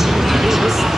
Estados Unidos.